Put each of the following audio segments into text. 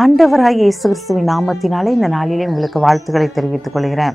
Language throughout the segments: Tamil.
ஆண்டவராக இயேசு கிறிஸ்துவின் நாமத்தினாலே இந்த நாளிலே உங்களுக்கு வாழ்த்துக்களை தெரிவித்துக் கொள்கிறேன்.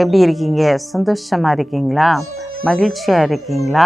எப்படி இருக்கீங்க? சந்தோஷமாக இருக்கீங்களா? மகிழ்ச்சியாக இருக்கீங்களா?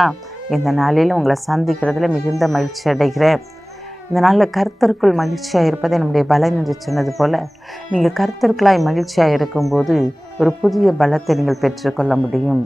இந்த நாளில் உங்களை சந்திக்கிறதுல மிகுந்த மகிழ்ச்சி அடைகிறேன். இந்த நாளில் கருத்தருக்குள் மகிழ்ச்சியாக இருப்பதை நம்முடைய பலன் என்று சொன்னது போல் நீங்கள் கருத்தருக்களாய் மகிழ்ச்சியாக இருக்கும்போது ஒரு புதிய பலத்தை நீங்கள் பெற்றுக்கொள்ள முடியும்.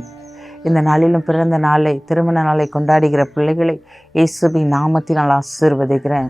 இந்த நாளிலும் பிறந்த நாளை திருமண நாளை கொண்டாடுகிற பிள்ளைகளை இயேசுபி நாமத்தினால் ஆசீர்வதிக்கிறேன்.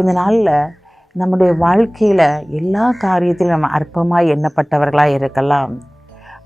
இந்த நாளில் நம்முடைய வாழ்க்கையில் எல்லா காரியத்திலும் நம்ம அற்பமாய் எண்ணப்பட்டவர்களாக இருக்கலாம்.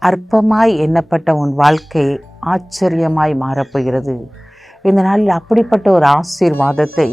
அற்பமாய் எண்ணப்பட்ட உன் வாழ்க்கை ஆச்சரியமாய் மாறப்போகிறது இந்த நாளில் அப்படிப்பட்ட ஒரு ஆசீர்வாதத்தை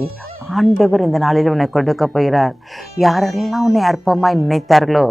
ஆண்டவர் இந்த நாளில் உன்னை கொடுக்க போகிறார். யாரெல்லாம் உன்னை அற்பமாய் நினைத்தார்களோ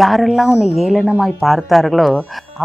யாரெல்லாம் உன்னை ஏளனமாய் பார்த்தார்களோ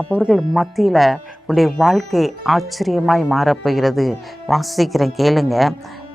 அவர்கள் மத்தியில் உன்னுடைய வாழ்க்கை ஆச்சரியமாய் மாறப்போகிறது வாசிக்கிறேன் கேளுங்க.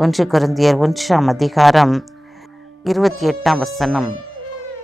ஒன்று குருந்தியர் ஒன்றாம் அதிகாரம் இருபத்தி எட்டாம் வசனம்.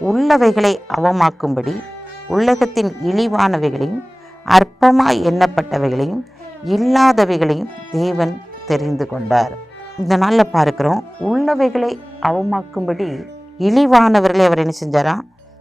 உள்ளவைகளை அவமாக்கும்படி உலகத்தின் இழிவானவைகளையும் அற்பமாய் எண்ணப்பட்டவைகளையும் இல்லாதவைகளையும் தேவன் தெரிந்து கொண்டார். இந்த நாளில் பார்க்கிறோம் உள்ளவைகளை அவமாக்கும்படி இழிவானவர்களை அவர் என்ன செஞ்சாரா?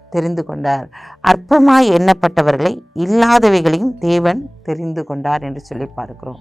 தெரிந்து கொண்டார். அற்பமாய் எண்ணப்பட்டவர்களை இல்லாதவைகளையும் தேவன் தெரிந்து கொண்டார் என்று சொல்லி பார்க்கிறோம்.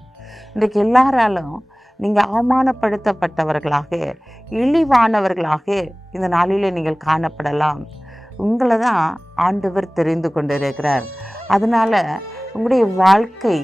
இன்றைக்கு எல்லாராலும் நீங்கள் அவமானப்படுத்தப்பட்டவர்களாக இழிவானவர்களாக இந்த நாளிலே நீங்கள் காணப்படலாம். உங்களை தான் ஆண்டவர் தெரிந்து கொண்டிருக்கிறார். அதனால் உங்களுடைய வாழ்க்கை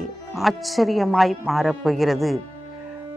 ஆச்சரியமாய் மாறப்போகிறது.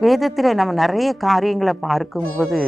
வேதத்தில் நம்ம நிறைய காரியங்களை பார்க்கும்போது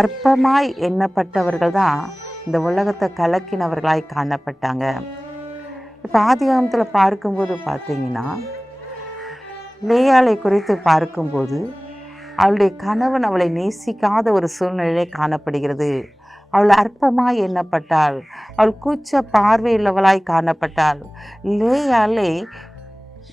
அற்பமாய் எண்ணப்பட்டவர்கள் தான் இந்த உலகத்தை கலக்கினவர்களாய் காணப்பட்டாங்க. இப்போ ஆதிகாமத்தில் பார்க்கும்போது பார்த்தீங்கன்னா லேயாளை குறித்து பார்க்கும்போது அவளுடைய கணவன் அவளை நேசிக்காத ஒரு சூழ்நிலை காணப்படுகிறது. அவள் அற்பமாய் எண்ணப்பட்டாள். அவள் கூச்ச பார்வையுள்ளவளாய் காணப்பட்டாள். லேயாலே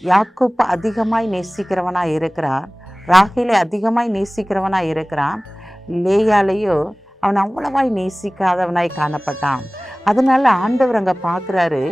யாக்கோப்பு அதிகமாய் நேசிக்கிறவனாக இருக்கிறான். ராகிலை அதிகமாய் நேசிக்கிறவனாக இருக்கிறான். லேயாலையோ அவன் அவ்வளவாய் நேசிக்காதவனாய் காணப்பட்டான். அதனால ஆண்டவர் அங்கே பார்க்குறாரு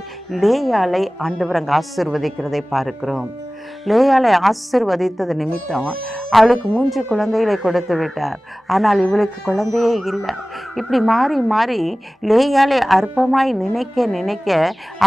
லேயாலை ஆண்டவர் அங்கே ஆசிர்வதிக்கிறதை பார்க்கிறோம். லேயாலை ஆசிர்வதித்தது நிமித்தம் அவளுக்கு மூன்று குழந்தைகளை கொடுத்து விட்டார். ஆனால் இவளுக்கு குழந்தையே இல்லை. இப்படி மாறி மாறி லேயாலை அற்பமாய் நினைக்க நினைக்க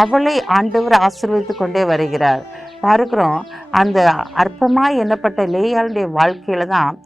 அவளை ஆண்டவர் ஆசிர்வதித்து கொண்டே வருகிறார். பார்க்கிறோம் அந்த அற்பமாய் எண்ணப்பட்ட லேயாளுடைய வாழ்க்கையில தான்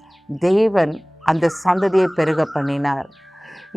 தேவன் அந்த சந்ததியை பெருக பண்ணினார்.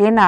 ஏன்னா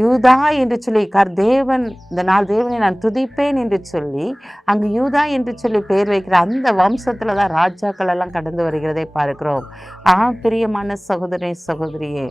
யூதா என்று சொல்லி கர் தேவன் இந்த நாள் தேவனை நான் துதிப்பேன் என்று சொல்லி அங்கு யூதா என்று சொல்லி பெயர் வைக்கிற அந்த வம்சத்தில் தான் ராஜாக்கள் எல்லாம் கடந்து வருகிறதை பார்க்கிறோம். ஆ பிரியமான சகோதரி சகோதரியே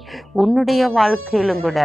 உன்னுடைய வாழ்க்கையிலும் கூட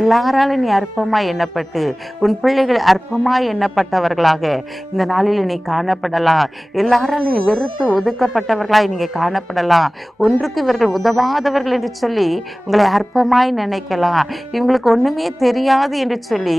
எல்லாராலும் நீ அற்பமாக எண்ணப்பட்டு உன் பிள்ளைகள் அற்பமாய் எண்ணப்பட்டவர்களாக இந்த நாளில் நீ காணப்படலாம். எல்லாராலும் நீ வெறுத்து ஒதுக்கப்பட்டவர்களாய் நீங்கள் காணப்படலாம். ஒன்றுக்கு இவர்கள் உதவாதவர்கள் என்று சொல்லி உங்களை அற்பமாய் நினைக்கலாம். இவங்களுக்கு ஒன்றுமே தெரியாது என்று சொல்லி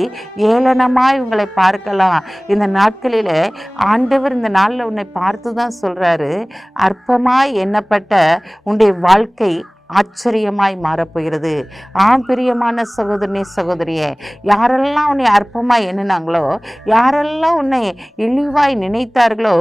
ஏளனமாய் இவங்களை பார்க்கலாம். இந்த நாட்களில் ஆண்டவர் இந்த நாளில் உன்னை பார்த்து தான் சொல்கிறாரு அற்பமாய் எண்ணப்பட்ட உன்னுடைய வாழ்க்கை ஆச்சரியமாய் மாறப்போகிறது ஆம் பிரியமான சகோதரனே சகோதரியே யாரெல்லாம் உன்னை அற்பமாய் எண்ணினாங்களோ யாரெல்லாம் உன்னை இழிவாய் நினைத்தார்களோ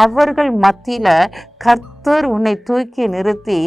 அவர்கள் மத்தியில் கர்த்தர் உன்னை தூக்கி நிறுத்தி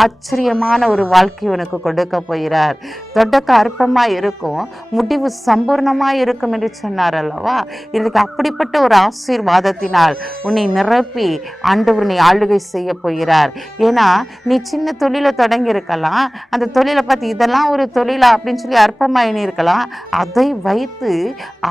ஆச்சரியமான ஒரு வாழ்க்கை உனக்கு கொடுக்க போகிறார். தொடக்க அற்பமாக இருக்கும். முடிவு சம்பூர்ணமாக இருக்கும் என்று சொன்னார் அல்லவா? இதுக்கு அப்படிப்பட்ட ஒரு ஆசீர்வாதத்தினால் உன்னை நிரப்பி ஆண்டவர் நீ ஆளுகை செய்ய போகிறார். ஏன்னா நீ சின்ன தொழிலை தொடங்கியிருக்கலாம் அந்த தொழிலை பார்த்து இதெல்லாம் ஒரு தொழிலா? அப்படின்னு சொல்லி அற்பமாக எண்ணியிருக்கலாம். அதை வைத்து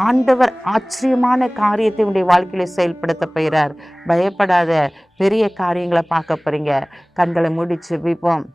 ஆண்டவர் ஆச்சரியமான காரியத்தை உன்னுடைய வாழ்க்கையில் செயல்படுத்த போகிறார். பயப்படாத. பெரிய காரியங்களை பார்க்க போகிறீங்க கண்களை மூடி செபிப்போம்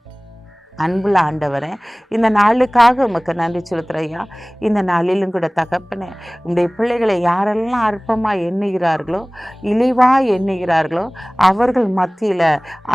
அன்புள்ள ஆண்டவரே இந்த நாளுக்காக உமக்கு நன்றி செலுத்துறையா இந்த நாளிலும் கூட தகப்பனே உங்களுடைய பிள்ளைகளை யாரெல்லாம் அற்பமாக எண்ணுகிறார்களோ இழிவாக எண்ணுகிறார்களோ அவர்கள் மத்தியில்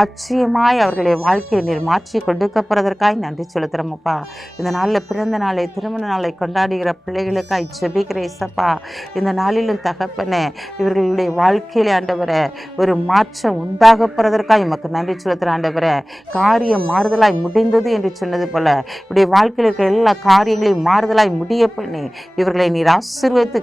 அச்சயமாய் அவர்களுடைய வாழ்க்கையை நீர் மாற்றி கொடுக்கப்படுறதற்காய் நன்றி செலுத்துகிறோமப்பா இந்த நாளில் பிறந்த நாளை திருமண நாளை கொண்டாடுகிற பிள்ளைகளுக்காய் ஜெபிக்கிற இசப்பா. இந்த நாளிலும் தகப்பனே இவர்களுடைய வாழ்க்கையில் ஆண்டவரை ஒரு மாற்றம் உண்டாக போகிறதற்காக உமக்கு நன்றி செலுத்துகிற ஆண்டவரை. காரியம் மாறுதலாய் இருந்தது என்று சொன்னது போல இப்படி வாழ்க்கையில் இருக்கிற எல்லா காரியங்களையும் மாறுதலாய் முடிய பண்ணி இவர்களை நீர் ஆசீர்வதித்து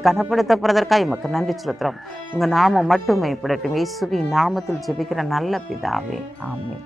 கனப்படுத்த போகிறதற்காக உமக்கு நன்றி செலுத்துகிறோம். உங்கள் நாமம் மட்டுமே இப்படட்டும். இயேசுவின் நாமத்தில் ஜெபிக்கிற நல்ல பிதாவே. ஆமே